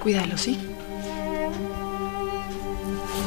Cuídalo, ¿sí?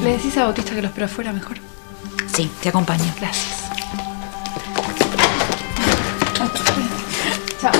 ¿Le decís a Bautista que lo espero afuera mejor? Sí, te acompaño. Gracias. Chao.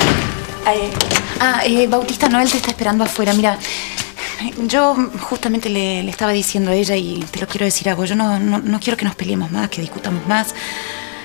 Eh, ah, eh, Bautista Noel te está esperando afuera. Mira, yo justamente le, le estaba diciendo a ella y te lo quiero decir a vos. Yo no, no, no quiero que nos peleemos más, que discutamos más.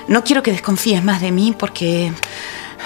No quiero que desconfíes más de mí porque...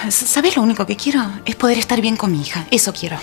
¿Sabes lo único que quiero? Es poder estar bien con mi hija. Eso quiero.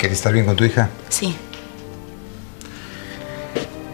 ¿Querés estar bien con tu hija? Sí.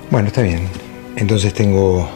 Bueno, está bien. Entonces tengo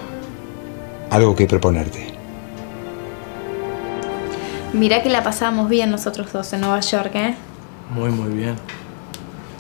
algo que proponerte. Mirá que la pasábamos bien nosotros dos en Nueva York, ¿eh? Muy, muy bien.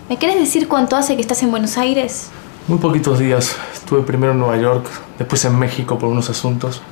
¿Me quieres decir cuánto hace que estás en Buenos Aires? Muy poquitos días. Estuve primero en Nueva York, después en México por unos asuntos,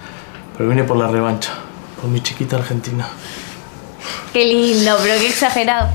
pero vine por la revancha, por mi chiquita Argentina. Qué lindo, pero qué exagerado.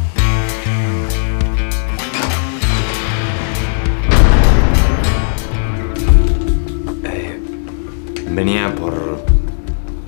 Venía por,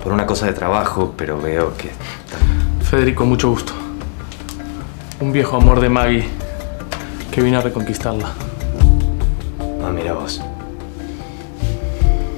por una cosa de trabajo, pero veo que... Federico, mucho gusto. Un viejo amor de Maggie que vine a reconquistarla. Ah, mira vos.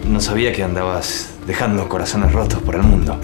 No sabía que andabas dejando corazones rotos por el mundo.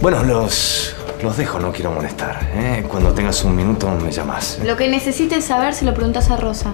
Bueno, los, los dejo, no quiero molestar. ¿eh? Cuando tengas un minuto me llamas. Lo que necesites saber se lo preguntas a Rosa.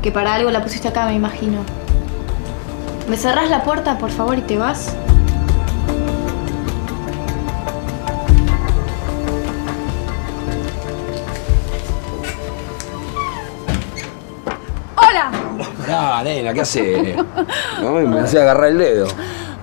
Que para algo la pusiste acá, me imagino. ¿Me cerrás la puerta, por favor, y te vas? ¡Hola! Ah, nena, ¿qué haces? No, me hacía agarrar el dedo.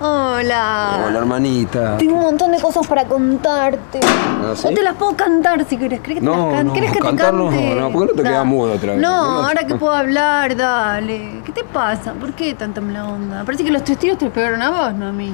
Hola. Hola, hermanita. Tengo un montón de cosas para contarte. ¿Ah, sí? O te las puedo cantar si querés. ¿Querés que te No, las cante? no, ¿Querés que te no, cante? no, ¿por qué no te quedas mudo otra vez? No, No, ahora que puedo hablar, dale. ¿Qué te pasa? ¿Por qué tanta mala onda? Parece que los testigos te pegaron a vos, no a mí.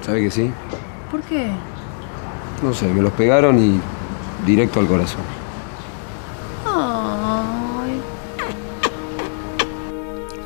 ¿Sabes que sí? ¿Por qué? No sé, me los pegaron y directo al corazón. Ay.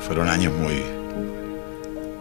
Fueron años muy,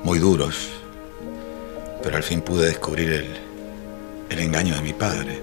muy duros, pero al fin pude descubrir el, el engaño de mi padre.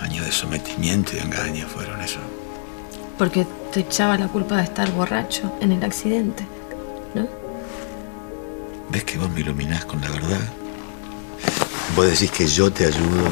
Años de sometimiento y de engaño fueron eso. Porque te echaba la culpa de estar borracho en el accidente, ¿no? ¿Ves que vos me iluminás con la verdad? Vos decís que yo te ayudo,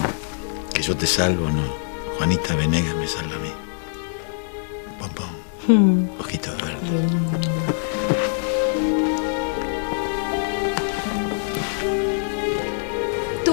que yo te salvo, no. Juanita Venegas me salva a mí. Pom, pom. Ojito verde.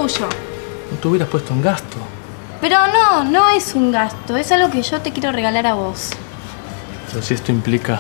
Tuyo. No te hubieras puesto en gasto. Pero no, no es un gasto. Es algo que yo te quiero regalar a vos. Pero si esto implica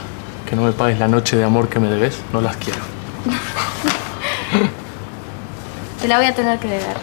que no me pagues la noche de amor que me debes, no las quiero. Te la voy a tener que deber.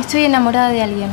Estoy enamorada de alguien.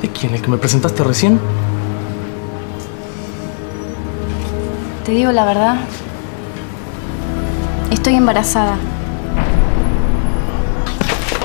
¿De quién? ¿El que me presentaste recién? Te digo la verdad. Estoy embarazada.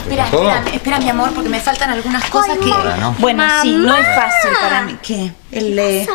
Espera, espera, espera, mi amor, porque me faltan algunas cosas que... Ahora, ¿no? Bueno, sí, no es fácil para mí. ¿Qué? El, eh,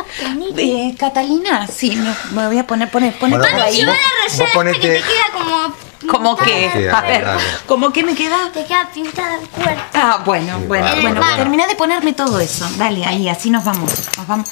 eh, Catalina, sí, me, me voy a poner, poner, poner Bueno, ahí. vos- vos ponete... queda como... ¿Cómo que? Sí, A ver, dale. ¿cómo que me queda? Te queda pintada el cuerpo. Ah, bueno, Sí, bueno, bueno. Bueno. Termina de ponerme todo eso. Dale, ahí, así nos vamos. Nos vamos.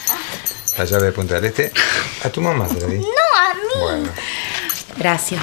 La llave de Punta del Este. A tu mamá te. No, a mí. Bueno. Gracias,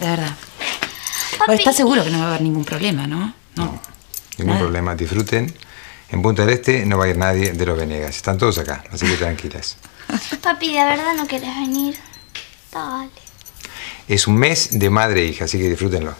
de verdad. Pues, ¿Estás seguro que no va a haber ningún problema, no? No. Ningún Nada. problema. Disfruten. En Punta del Este no va a ir nadie de los Venegas. Están todos acá, así que tranquilas. Papi, ¿de verdad no querés venir? Dale. Es un mes de madre e hija, así que disfrútenlo.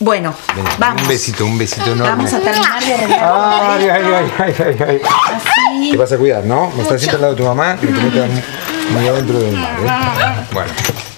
Bueno, Ven, vamos. Un besito, un besito enorme. Vamos a terminar de arreglar. Ay, ay, ay, ay, ay, ay. Así. Te vas a cuidar, ¿no? Me estás siempre al lado de tu mamá, que te metas muy adentro del mar, ¿eh? Bueno,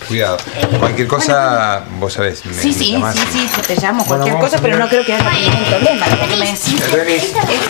cuidado. Cualquier cosa, vos sabés. me- Sí, me sí, sí, y- sí, te llamo Bueno, cualquier cosa, pero no creo que haya ningún problema. Lo que me decís. Eh, Renis,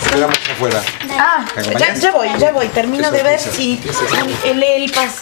esperamos afuera. Ah, ¿Me ya, ya voy, ya voy. Termino de ver Eso, si eso. el, el pas.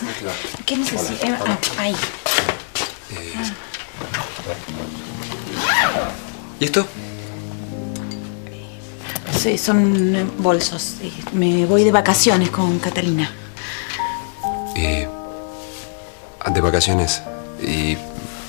¿Qué necesito? Eh, ah, ahí. ¿Y esto? Sí, son eh, bolsos. Sí, Me voy de vacaciones con Catalina. De vacaciones. Y,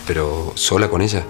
¿Pero sola con ella?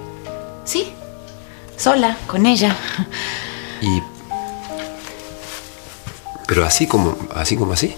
Sí, sola, con ella. Y... ¿Pero así como, así como así?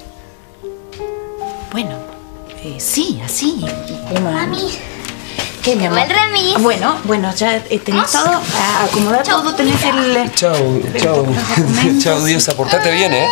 Bueno, eh, sí, así. Emma. Mami. ¿Qué, mi amor? El remis. Ah, Bueno, bueno, ya eh, tenés todo, ah, acomodar todo, tenés el... Chao, chao. chao, Diosa. Portate bien, ¿eh?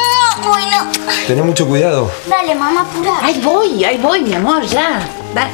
Bueno. Tené mucho cuidado. Dale, mamá, apura. Ahí voy, ahí voy, mi amor, ya. Va.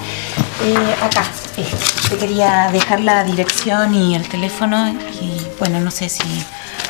Eh, acá, eh, te quería dejar la dirección y el teléfono y, bueno, no sé si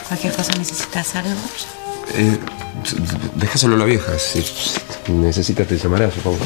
cualquier cosa necesitas algo. Eh, déjaselo a la vieja. Si necesitas te llamará, supongo.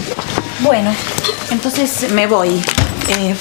Bueno, entonces me voy. Eh,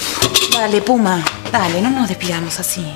dale, Puma, dale, no nos despidamos así.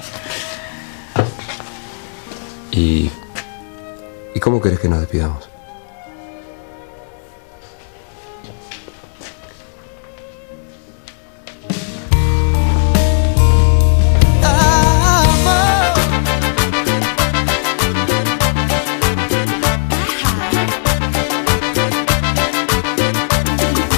¿Y, ¿Y cómo querés que nos despidamos?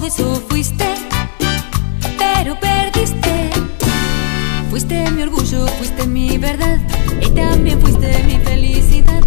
Todo eso fuiste, pero perdiste. Fuiste mi orgullo, fuiste mi verdad, y también fuiste mi felicidad.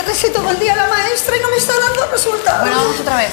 Te recé todo el día la maestra y no me está dando resultados. Bueno, vamos otra vez.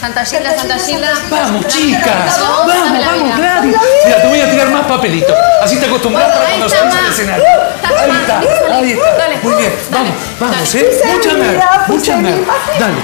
Santa Gilda, Santa Gilda. Vamos, chicas. Vamos, Vamos. Gladys. Mira, te voy a tirar más papelitos. Así te acostumbras para cuando salgas al escenario. Ahí está, ahí está. Dale. Muy bien, vamos, vamos, ¿eh? Mucha mía, mer, fuiste mucha mer. mía. Dale.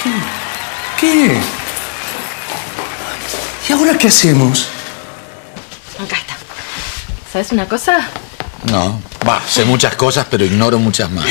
¿Qué? ¿Qué? ¿Y ahora qué hacemos? Acá está. ¿Sabes una cosa? No, va, sé muchas cosas, pero ignoro muchas más.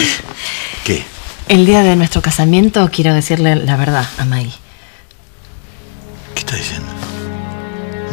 ¿Qué? El día de nuestro casamiento quiero decirle la verdad a Maggie. ¿Qué estás diciendo?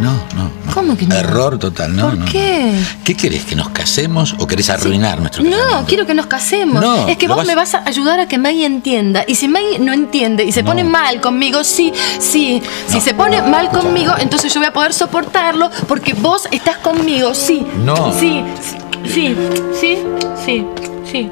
No, no, no. ¿Cómo que no? Error total, no, ¿Por no. qué? ¿Qué querés? ¿Que nos casemos o querés arruinar nuestro No, casamiento? quiero que nos casemos. No, es que vos vas- me vas a ayudar a que Maggie entienda. Y si Maggie no entiende y se pone mal conmigo, sí, sí. Si No. se pone mal conmigo, entonces yo voy a poder soportarlo porque vos estás conmigo, sí. No. Sí, sí, sí, sí, sí.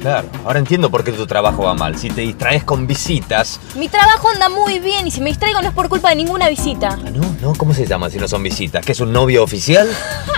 Claro, ahora entiendo por qué tu trabajo va mal. Si te distraes con visitas. Mi trabajo anda muy bien y si me distraigo no es por culpa de ninguna visita. Ah, no, no, ¿cómo se llama si no son visitas? ¿Que es un novio oficial?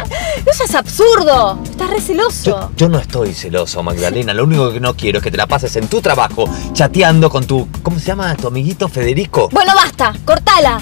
Eso es absurdo. Estás re celoso. Yo, yo no estoy celoso, Magdalena. Lo único que no quiero es que te la pases en tu trabajo chateando con tu. ¿Cómo se llama tu amiguito Federico? Bueno, basta. Cortala.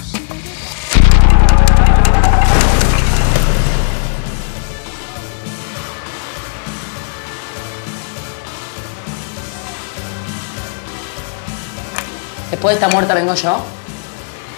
Después de esta muerta vengo yo.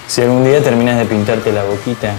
Si algún día terminas de pintarte la boquita.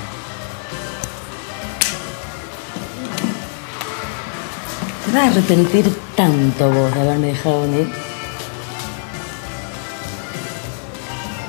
¿Te vas a arrepentir tanto vos de haberme dejado venir?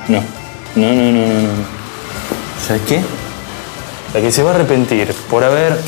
No. No, no, no, no, no. ¿Sabes qué? La que se va a arrepentir por haber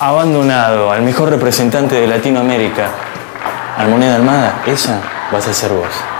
abandonado al mejor representante de Latinoamérica, al Moneda Almada, esa vas a ser vos.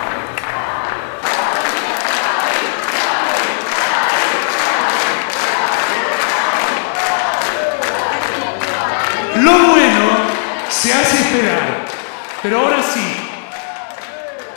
Pero ahora sí,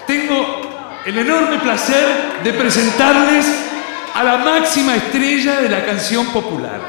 tengo el enorme placer de presentarles a la máxima estrella de la canción popular.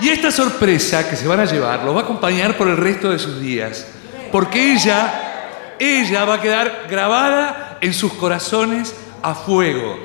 Y esta sorpresa que se van a llevar los va a acompañar por el resto de sus días. Porque ella, ella va a quedar grabada en sus corazones a fuego.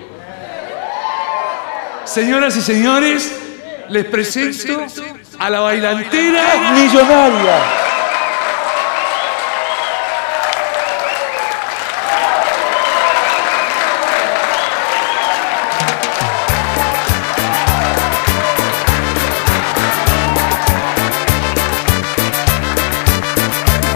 Señoras y señores, les presento a la bailantera millonaria.